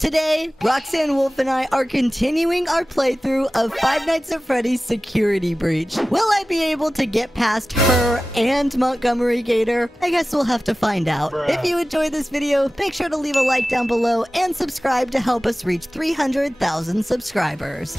Today, Roxanne Wolf and I are continuing our playthrough of Five Nights at Freddy's Security Breach. Will I be able to get past her and Montgomery Gator? I guess we'll have to find out. If you enjoyed this video, make sure to leave a like down below and subscribe to help us reach 300,000 subscribers.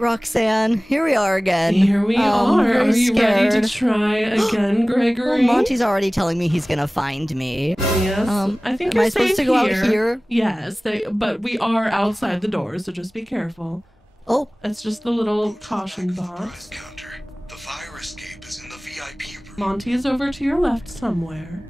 Right, Roxanne, here we are again. Here we Um, are. very Are you ready to try again, Well, Gregory? Monty's already telling me he's gonna find me. yes. um, I think am you're I supposed to go out here. here? Yes, they, but we are outside the door, so just be careful. Oh, It's just the little caution box. Counter. The fire escape is in the VIP room. Monty is over to your left somewhere.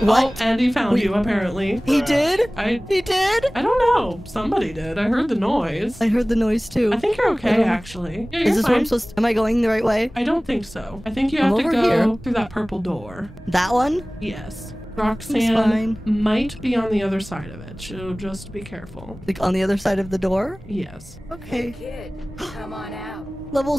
What? Oh, and he found We- you apparently. He did? I He did? I don't know. Somebody did. I heard the noise. I heard the noise too. I think you're okay, actually. Yeah, you're Is this where. I'm supposed to, Am I going the right way? I don't think so. I think you I'm have to over go here. through that purple door. That one? Yes. Roxanne might be on the other side of it, so just be careful. Like on the other side of the door? Yes. Okay. Kid, come on out. Level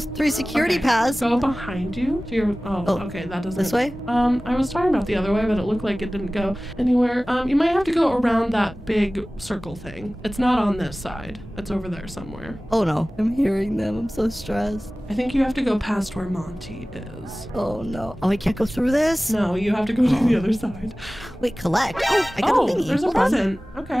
3 security Okay, pass. Go behind you to your. Oh, Oh, okay, that doesn't. this way? Um, I was talking about the other way, but it looked like it didn't go anywhere. Um, you might have to go around that big circle thing. It's not on this side. It's over there somewhere. Oh no. I'm hearing them. I'm so stressed. I think you have to go past where Monty is. Oh no. Oh, I can't go through this? No, you have to go to the other side. Wait, collect. Oh, I got oh, a thingy. there's a Hold on. present. Okay. I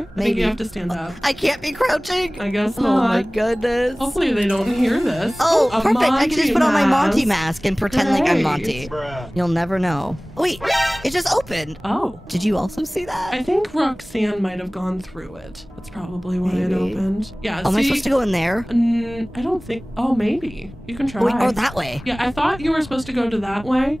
think Maybe. you have to stand up. I can't be crouching. I guess Oh not. my goodness. Hopefully they don't hear this. Oh, Oh, a perfect. I can just put on my Monty mask. mask and pretend like I'm Great. Monty. You'll never know. Oh, wait, it just opened. Oh. Did you also see that? I think Roxanne might have gone through it. That's probably why it opened. Yeah. Oh, am I supposed to go in there? I don't think. Oh, maybe you can try. Oh, wait, or that way? Yeah, I thought you were supposed to go to that way,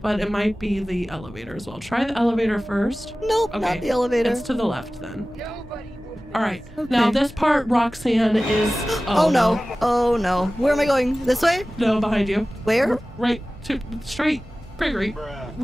but it might be the elevator as well. Try the elevator first. Nope, Okay. not the elevator. It's to the left then. Nobody will be All right. Okay. Now this part, Roxanne is. Oh, oh no. Oh no. Where am I going? This way? No, behind you. Where? Right to straight. Gregory,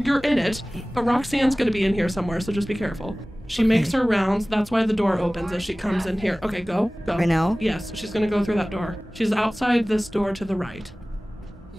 you're in it, but Roxanne's gonna be in here somewhere, so just be careful. She makes her rounds. That's why the door opens as she comes in here. Okay, go, go. Right now? Yes, she's gonna go through that door. She's outside this door to the right.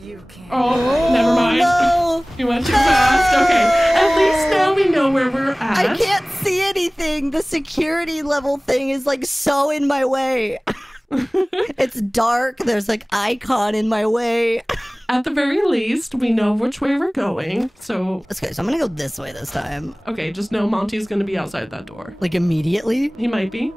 You can't. Oh, never mind. No. You went too fast. Okay, at least now we know where we're at. I can't see anything. The security level thing is like so in my way. it's dark. There's like icon in my way. At the very least, we know which way we're going. So, Okay, so I'm gonna go this way this time. okay, just know Monty's gonna be outside that door. Like immediately. He might be.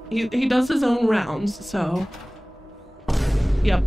He he does his own rounds, so. Yep.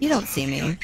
You don't see me.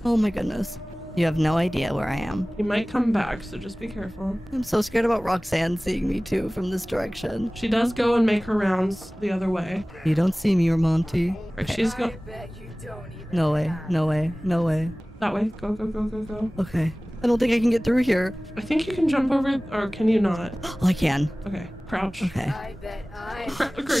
Oh my goodness. You have no idea where I am. You might come back, so just be careful. I'm so scared about Roxanne seeing me too from this direction. She does go and make her rounds the other way. You don't see me or Monty. Right, she's I go bet you don't even. No way. No way. No way. that way. Go go go go go. Okay. I don't think I can get through here. I think you can jump over, or can you not? Oh, I can. Okay, crouch. Okay. I bet I. Cra-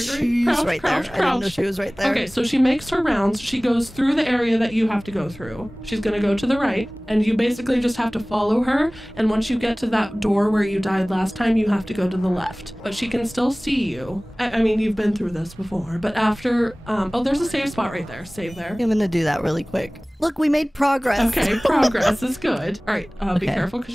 She's crouch, right crouch, there. I didn't know she was right there. Okay, so she makes her rounds. She goes through the area that you have to go through. She's gonna go to the right, and you basically just have to follow her. And once you get to that door where you died last time, you have to go to the left. But she can still see you. I, I mean, you've been through this before. But after, um, oh, there's a save spot right there. Save there. I'm gonna do that really quick. Look, we made progress. Okay, progress is good. All right, uh, be careful because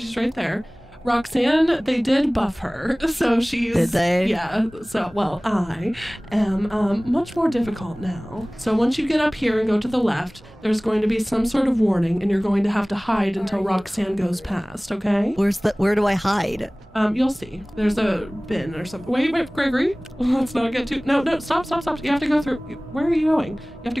she's right there. Roxanne, they did buff her, so she's Did they? Yeah. So well, I am um, much more difficult now. So once you get up here and go to the left, there's going to be some sort of warning, and you're going to have to hide until Roxanne goes past. Okay? Where's the? Where do I hide? Um, you'll see. There's a bin or something. Wait, wait, Gregory. Let's not get too. No, no, stop, stop, stop. You have to go through. Where are you going? You have to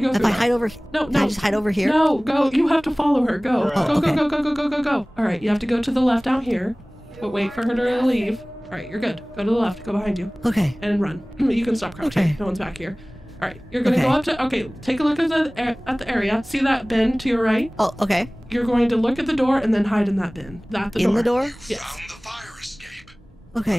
go If through. I hide over, No, can no. I just hide over here? No, go. You have to follow her. Go. Oh, go, okay. go, go, go, go, go, go, go. All right, you have to go to the left out here, but wait for her to leave. All right, you're good. Go to the left. Go behind you Okay. and run. you can stop crouching. Okay. No one's back here. All right, you're gonna go up to. Okay, take a look at the at the area. See that bin to your right? Oh, okay. You're going to look at the door and then hide in that bin. That the In door. the door. Yes. Found the fire escape. Okay.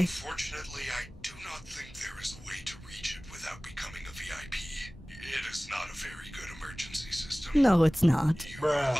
Unfortunately, I do not think there is a way to reach it without becoming a VIP. It is not a very good emergency system. No, it's not. You are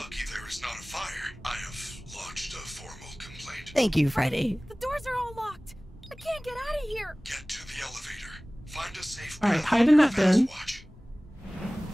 Thank you, Freddy. The doors are all locked. I can't get out of here. Get to the elevator. Find a safe All right, hide in your that bin. watch.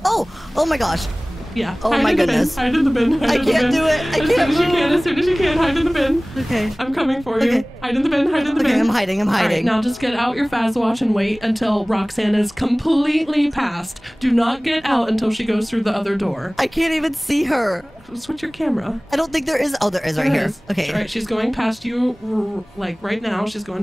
Oh, oh my gosh. Yeah. Oh hide my in the bin, goodness. Hide in the bin. Hide I in can't bin. do it. I as can't As soon as you can. As soon as you can. Hide in the bin. Okay. I'm coming for you. Okay. Hide in the bin. Hide in the Okay, bin. I'm hiding. I'm hiding. All right, hiding. now just get out your Fazwatch and wait until Roxanne is completely past. Do not get out until she goes through the other door. I can't even see her. Switch your camera. I don't think there is. Oh, there is right There here. is. Okay. All right, she's going past you, like right now. She's going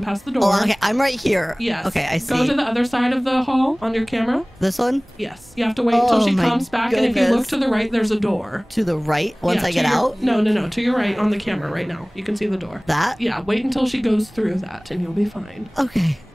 past the door. Oh, okay. I'm right here. Yes. Okay, I see. Go to the other side of the hall on your camera. This one Yes. You have to wait until Oh she comes back, and if you look to the right, there's a door. to the right. Once Yeah, I get your- out. No, no, no. To your right on the camera right now. You can see the door. That. Yeah. Wait until she goes through that, and you'll be fine. Okay.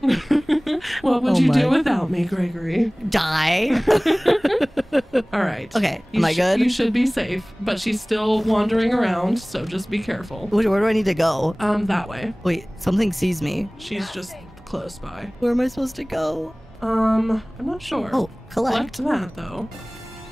what would Oh you my. do without me, Gregory? Die. All right. Okay, You am I good? You should be safe, but she's still wandering around, so just be careful. Where, where do I need to go? Um, that way. Wait, something sees me. She's just close by. Where am I supposed to go? Um, I'm not sure. Oh, collect. Collect that though.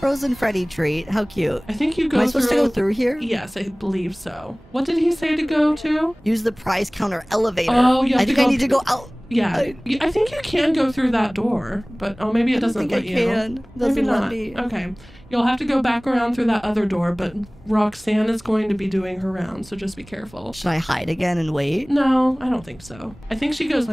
Frozen Freddy treat. How cute. I think you go Am I supposed through. to go through here? Yes, I believe so. What did he say to go to? Use the prize counter elevator. Oh, have I think I need to go out. Yeah, I think you can go through that door, but oh, maybe it I doesn't think I let you. can. Doesn't maybe let not. me. Okay, mm-hmm. you'll have to go back around through that other door, but Roxanne is going to be doing her round, so just be careful. Should I hide again and wait? No, I don't think so. I think she goes I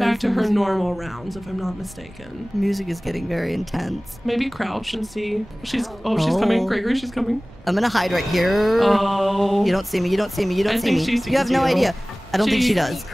back to her think- normal rounds, if I'm not mistaken. Music is getting very intense. Maybe crouch and see. She's oh, she's coming. Oh. Gregory, she's coming. I'm gonna hide right here. Oh, You don't see me. You don't see me. You don't I see think me. you have no idea. I don't think She- she does.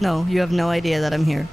No, you have no idea that I'm here.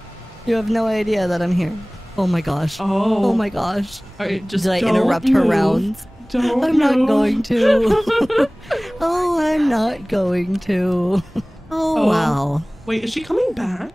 You have no idea that I'm here. Oh my gosh. Oh, Oh my gosh. Right, just Did I interrupt her rounds? Don't I'm not move. going to. oh, I'm not going to. Oh, Oh. wow. Wait, is she coming back?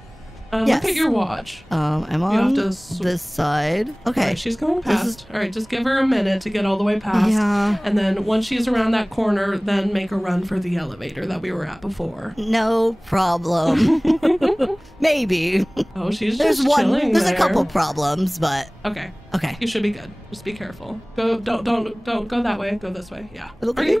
Uh, Yes. Look at your watch. Um, I'm on this side. Okay. right, she's going past. All right, just give her a minute to get all the way past. Yeah. And then once she's around that corner, then make a run for the elevator that we were at before. No problem. Maybe. Oh, she's There's just one. chilling There's a couple problems, but Okay, okay. you should be good. Just be careful. Go, don't, don't, don't go that way. Go this way. Yeah. Are you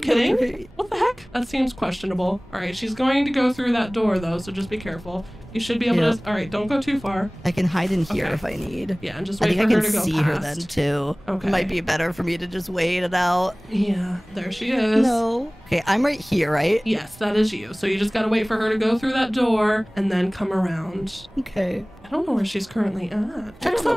kidding? What the heck? That seems questionable. All right, she's going to go through that door though, so just be careful. You should be able to. All right, don't go too far. I can hide in here Okay. if I need. Yeah, and just I wait think for I her can to go see past. her then too. Okay. It might be better for me to just wait it out. Yeah, there she is. No. Okay, I'm right here, right? Yes, that is you. So you just gotta wait for her to go through that door and then come around. Okay. I don't know where she's currently at. Check some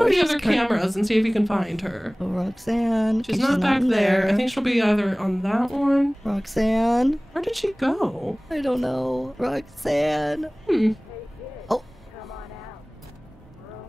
of the other cameras and see if you can find her. Oh, Roxanne. She's Okay, not back in there. I think she'll be either on that one. Roxanne. Where did she go? I don't know. Roxanne. Hmm.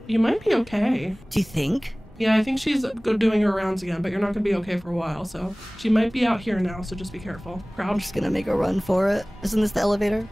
Oh. You might be okay. Do you think? Yeah, I think she's doing her rounds again, but you're not gonna be okay for a while. So she might be out here now. So just be careful. I'm just gonna make a run for it. Isn't this the elevator?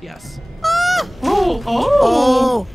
Yes. Ah! Oh. Oh. Oh.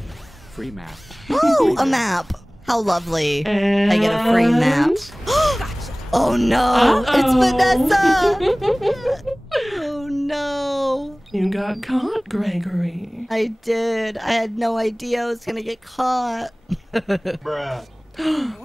Free map. Oh, a map. How lovely. And I get a free map. Oh no, Uh-oh. it's Vanessa. no. You got caught, Gregory. I did. I had no idea I was gonna get caught. Where am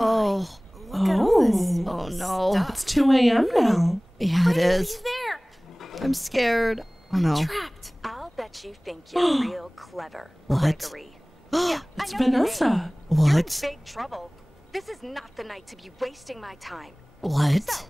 Oh, I? Look at all this. Oh. oh no. Stuff. It's 2 a.m. now. Yeah, it is. He's there. I'm scared. Oh no. Trapped. I'll bet you think you're real clever, What? Gregory. Yeah, I It's know your name. Vanessa. You're in big trouble. This is not the night to be wasting my time. What?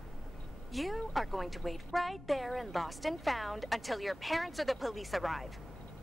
You are going to wait right there and lost and found until your parents or the police arrive.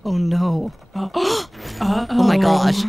Oh no. Uh, uh-oh. Oh my gosh.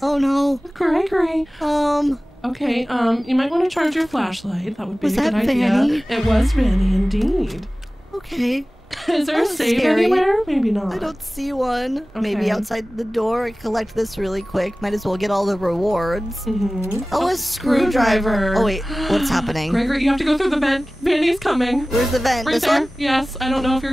Oh no. Gregory. Um. Okay, um, you might want to charge your flashlight. That would be Was a good that idea. Vanny? It was Vanny, indeed. Okay. Is there a was save scary. anywhere? Maybe not. I don't see one. Maybe outside the door. I collect this really quick. Might as well get all the rewards. Mm-hmm. Oh, a screwdriver. screwdriver. Oh wait, what's happening? Gregory, you have to go through the vent. Vanny's coming. Where's the vent? Right this there. one? Yes. I don't know if you're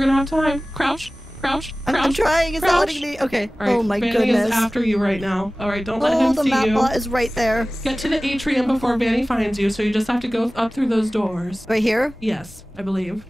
gonna have time. Crouch. Crouch. I'm, Crouch. I'm trying. It's not Crouch. letting me. Okay. All right, oh my Vanny goodness. is after you right now. All right, don't let oh, him the see map you. bot is right there. Get to the atrium before Vanny finds you, so you just have to go up through those doors. Right here. Yes, I believe.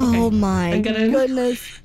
Oh my And get in. goodness.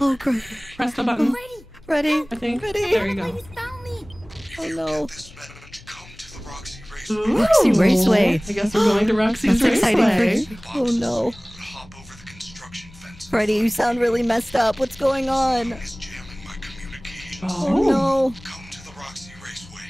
Oh great. Press the button. Ready? Ready? I think. Ready? There you go. Ladies found me. Oh no. This message come to the Roxy Raceway. Ooh. Roxy Raceway. I guess we're going to Roxy's That's exciting Raceway. for Oh no. Hop over the construction fence. Freddy, you sound really messed up. What's going on? Is jamming my communications. Oh no. Come to the Roxy Raceway.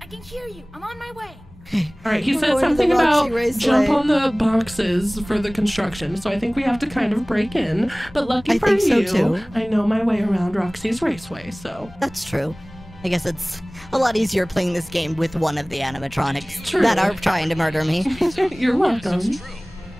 I can hear you. I'm on my way. Okay. All right, he We're said something about jump on the boxes for the construction. So I think we have to kind of break in. But lucky I for think so, you, too. I know my way around Roxy's Raceway. So That's true. I guess it's a lot easier playing this game with one of the animatronics True. that are trying to murder me. you're welcome.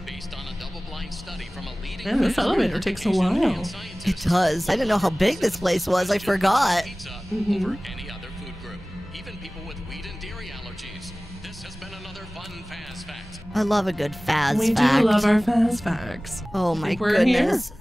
Based on a double-blind study from a leading Man, this elevator takes a while. it does. I didn't know how big this place was. I forgot. Mm-hmm. I love a good Faz we fact. do love our Faz facts. oh my we're here? goodness.